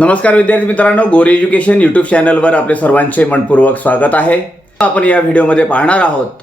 नमस्कार विद्यार्थी मित्रांनो गोरी एज्युकेशन यूट्यूब चॅनलवर आपले सर्वांचे मनपूर्वक स्वागत आहे. आपण या व्हिडिओमध्ये पाहणार आहोत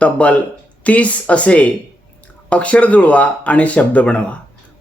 तब्बल तीस असे अक्षर जुळवा आणि शब्द बनवा.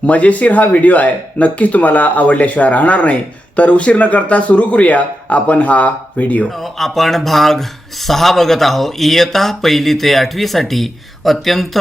मजेशीर हा व्हिडिओ आहे नक्कीच तुम्हाला आवडल्याशिवाय राहणार नाही. तर उशीर न करता सुरू करूया आपण हा व्हिडिओ. आपण भाग सहा बघत आहोत. इयता पहिली ते आठवीसाठी अत्यंत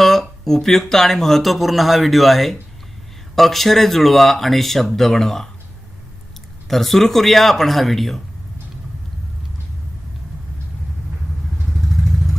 उपयुक्त आणि महत्त्वपूर्ण हा व्हिडिओ आहे. अक्षरे जुळवा आणि शब्द बनवा. तर सुरू करूया आपण हा व्हिडिओ.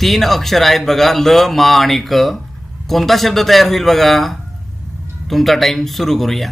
तीन अक्षर आहेत बघा ल मा आणि क. कोणता शब्द तयार होईल बघा? तुमचा टाइम सुरू करूया.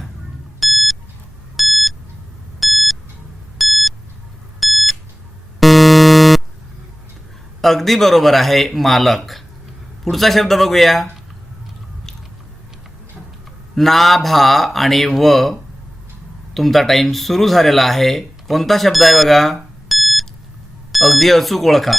अगदी बरोबर आहे मालक. पुढचा शब्द बघूया. ना भा आणि व. तुमचा टाईम सुरू झालेला आहे. कोणता शब्द आहे बघा? अगदी अचूक ओळखा.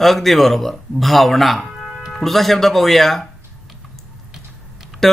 अगदी बरोबर. भावना. पुढचा शब्द पाहूया. ट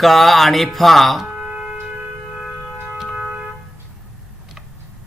का आणि फा.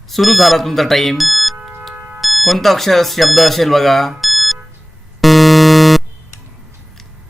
सुरू झाला तुमचा टाइम कोणता अक्षर शब्द असेल बघा?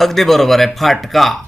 अगदी बरोबर आहे. फाटका.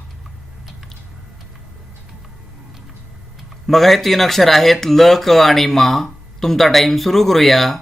बघा हे तीन अक्षर आहेत ल क आणि मा. तुमचा टाइम सुरू करूया.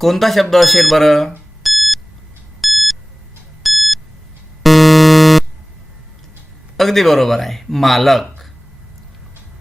कोणता शब्द असेल बरं? अगदी बरोबर आहे. मालक.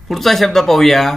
पुढचा शब्द पाहूया.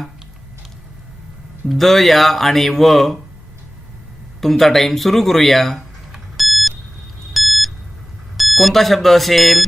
द या आणि व. तुमचा टाइम सुरू करूया. कोणता शब्द असेल?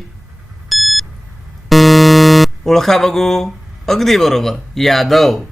ओळखा बघू. अगदी बरोबर. यादव.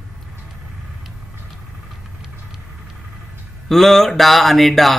ल डा आणि डा.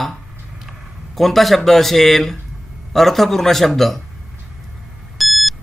कोणता शब्द असेल? अर्थपूर्ण शब्द.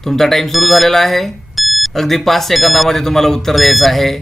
तुमचा टाइम सुरू झालेला आहे. अगदी पाच सेकंदामध्ये तुम्हाला उत्तर द्यायचं आहे.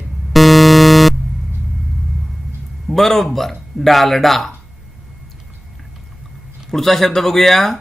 बरोबर. डालडा पुढचा शब्द बघूया.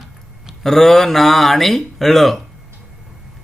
र ना आणि ळ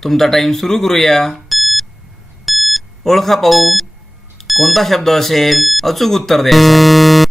तुमचा टाइम सुरू करूया. ओळखा पाहू. कोणता शब्द असेल? अचूक उत्तर द्यायचं.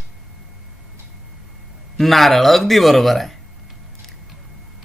नारळ अगदी बरोबर आहे.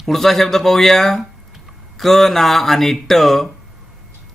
पुढचा शब्द पाहूया. क ना आणि ट.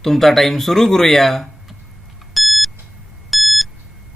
तुमचा टाइम सुरू करूया.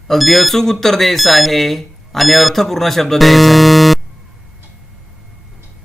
अगदी अचूक उत्तर द्यायचं आहे आणि अर्थपूर्ण शब्द द्यायचा आहे.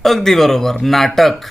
अगदी बरोबर. नाटक.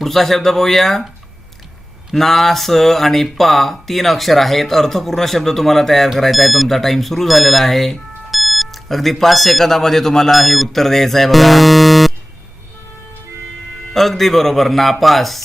पुढचा शब्द पाहूया. ना स आणि पा तीन अक्षर आहेत. अर्थपूर्ण शब्द तुम्हाला तयार करायचा आहे. तुमचा टाइम सुरू झालेला आहे. अगदी पाच सेकंदामध्ये तुम्हाला हे उत्तर द्यायचं आहे बघा. अगदी बरोबर. नापास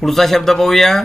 पुढचा शब्द पाहूया.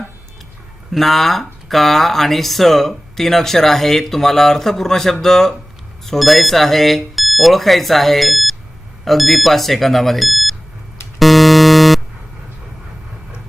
ना का आणि स तीन अक्षर आहेत. तुम्हाला अर्थपूर्ण शब्द शोधायचा आहे. ओळखायचा आहे. अगदी पाच सेकंदामध्ये.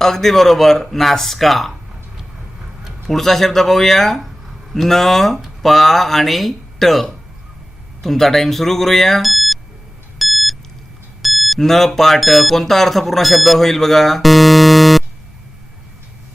अगदी बरोबर. नास्का. पुढचा शब्द पाहूया. न पा आणि ट. तुमचा टाईम सुरू करूया. न पाट कोणता अर्थपूर्ण शब्द होईल बघा?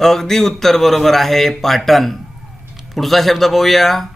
अगदी उत्तर बरोबर आहे पाटण. पुढचा शब्द पाहूया.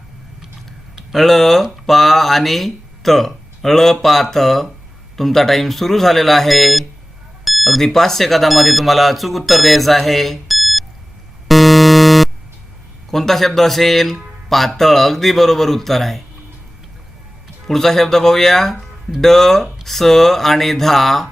ळ पा आणि त. ळ पात तुमचा टाईम सुरू झालेला आहे. अगदी पाच सेकंदामध्ये तुम्हाला अचूक उत्तर द्यायचं आहे. कोणता शब्द असेल? पातळ. अगदी बरोबर उत्तर आहे. पुढचा शब्द पाहूया. ड स आणि धा.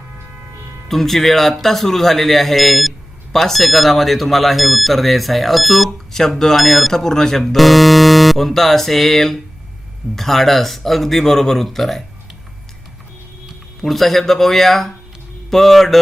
तुमची वेळ आत्ता सुरू झालेली आहे. पाच सेकंदामध्ये तुम्हाला हे उत्तर द्यायचं आहे. अचूक शब्द आणि अर्थपूर्ण शब्द. कोणता असेल? धाडस. अगदी बरोबर उत्तर आहे. पुढचा शब्द पाहूया. प ड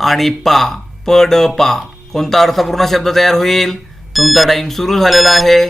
आणि पा. प ड पा. कोणता अर्थपूर्ण शब्द तयार होईल? तुमचा टाइम सुरू झालेला आहे.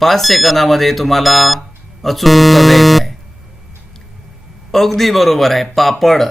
पाच सेकंदामध्ये तुम्हाला अचूक उत्तर द्यायचं आहे. अगदी बरोबर आहे. पापड.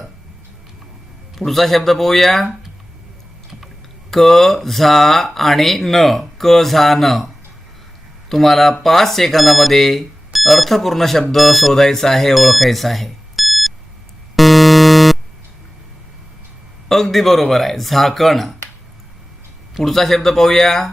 पुढचा शब्द पाहूया. क झा आणि न. क झा न. तुम्हाला पाच सेकंदामध्ये अर्थपूर्ण शब्द शोधायचा आहे ओळखायचा आहे. अगदी बरोबर आहे. झाकण. पुढचा शब्द पाहूया.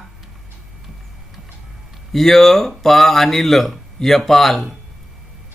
य पा आणि ल. यपाल.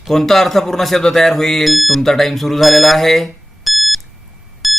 कोणता अर्थपूर्ण शब्द तयार होईल? तुमचा टाइम सुरू झालेला आहे.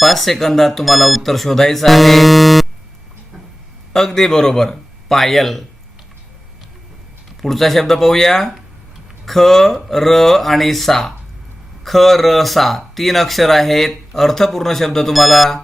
पाच सेकंदात तुम्हाला उत्तर शोधायचं आहे. अगदी बरोबर. पायल. पुढचा शब्द पाहूया. ख र आणि सा. ख र सा. तीन अक्षर आहेत. अर्थपूर्ण शब्द तुम्हाला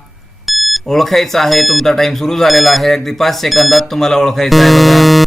ओळखायचा आहे. तुमचा टाइम सुरू झालेला आहे. अगदी पाच सेकंदात तुम्हाला ओळखायचा आहे बघा.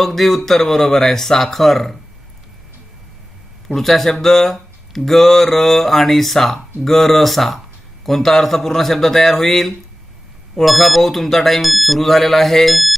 अगदी उत्तर बरोबर आहे. साखर. पुढचा शब्द ग र आणि सा. ग र सा. कोणता अर्थपूर्ण शब्द तयार होईल? ओळखा पाहू तुमचा टाइम सुरू झालेला आहे.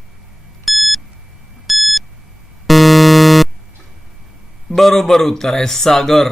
बरोबर उत्तर आहे सागर.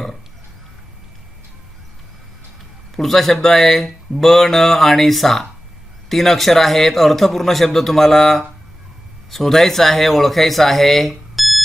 पुढचा शब्द आहे ब न आणि सा. तीन अक्षर आहेत अर्थपूर्ण शब्द तुम्हाला शोधायचा आहे ओळखायचा आहे.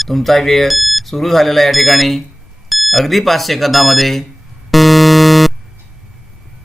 तुमचा वेळ सुरू झालेला या ठिकाणी. अगदी पाच सेकंदामध्ये.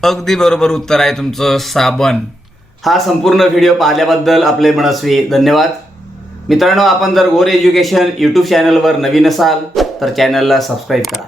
अगदी बरोबर उत्तर आहे तुमचं साबण. हा संपूर्ण व्हिडिओ पाहिल्याबद्दल आपले मनस्वी धन्यवाद. मित्रांनो आपण जर गोर एज्युकेशन यूट्यूब चॅनलवर नवीन असाल तर चॅनलला सबस्क्राईब करा.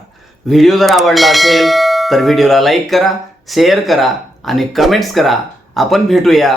व्हिडिओ जर आवडला असेल तर व्हिडिओला लाईक करा शेअर करा आणि कमेंट्स करा. आपण भेटूया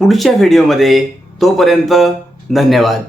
पुढच्या व्हिडिओमध्ये तोपर्यंत धन्यवाद.